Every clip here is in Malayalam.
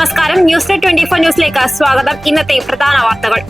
ന്യൂസ് ട്വന്റി ഫോർ ന്യൂസിലേക്ക് സ്വാഗതം. ഇന്നത്തെ പ്രധാന വാർത്തകൾ.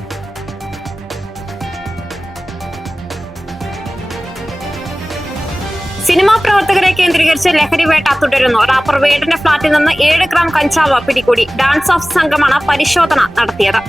സിനിമാ പ്രവർത്തകരെ കേന്ദ്രീകരിച്ച് ലഹരി വേട്ട തുടരുന്നു. റാപ്പർ വേടന്റെ ഫ്ളാറ്റിൽ നിന്ന് ഏഴ് ഗ്രാം കഞ്ചാവ് പിടികൂടി. ഡാൻസ് ഓഫ് സംഘമാണ് പരിശോധന നടത്തിയത്.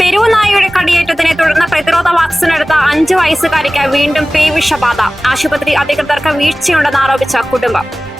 തെരുവുനായയുടെ കടിയേറ്റത്തിനെ തുടർന്ന് പ്രതിരോധ വാക്സിൻ എടുത്ത അഞ്ചു വയസ്സുകാരിക്ക് വീണ്ടും പേവിഷബാധ. ആശുപത്രി അധികൃതർക്ക് വീഴ്ചയുണ്ടെന്ന് ആരോപിച്ച കുടുംബം.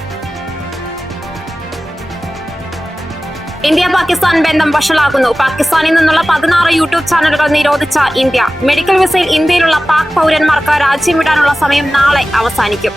ഇന്ത്യ പാകിസ്ഥാൻ ബന്ധം വഷളാകുന്നു. പാകിസ്ഥാനിൽ നിന്നുള്ള പതിനാറ് യൂട്യൂബ് ചാനലുകൾ നിരോധിച്ച ഇന്ത്യ. മെഡിക്കൽ വിസയിൽ ഇന്ത്യയിലുള്ള പാക് പൗരന്മാർക്ക് രാജ്യം വിടാനുള്ള സമയം നാളെ അവസാനിക്കും.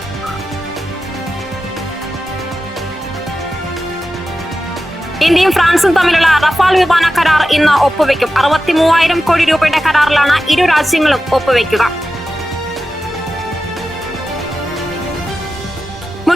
ഇന്ത്യയും ഫ്രാൻസും തമ്മിലുള്ള റഫാൽ വിമാന കരാർ ഇന്ന് ഒപ്പുവെക്കും. അറുപത്തി മൂവായിരം കോടി രൂപയുടെ കരാറിലാണ് ഇരു രാജ്യങ്ങളും ഒപ്പുവെക്കുക.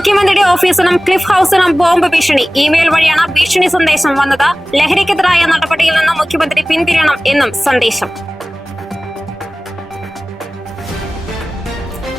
മുഖ്യമന്ത്രിയുടെ ഓഫീസിനും ക്ലിഫ് ഹൌസിനും ബോംബ് ഭീഷണി. ഇമെയിൽ വഴിയാണ് ഭീഷണി സന്ദേശം വന്നത്. ലഹരിക്കെതിരായ നടപടിയിൽ നിന്ന് മുഖ്യമന്ത്രി പിന്തിരിയണം എന്നും സന്ദേശം.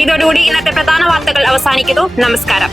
ഇതോടുകൂടി ഇന്നത്തെ പ്രധാന വാർത്തകൾ അവസാനിക്കുന്നു. നമസ്കാരം.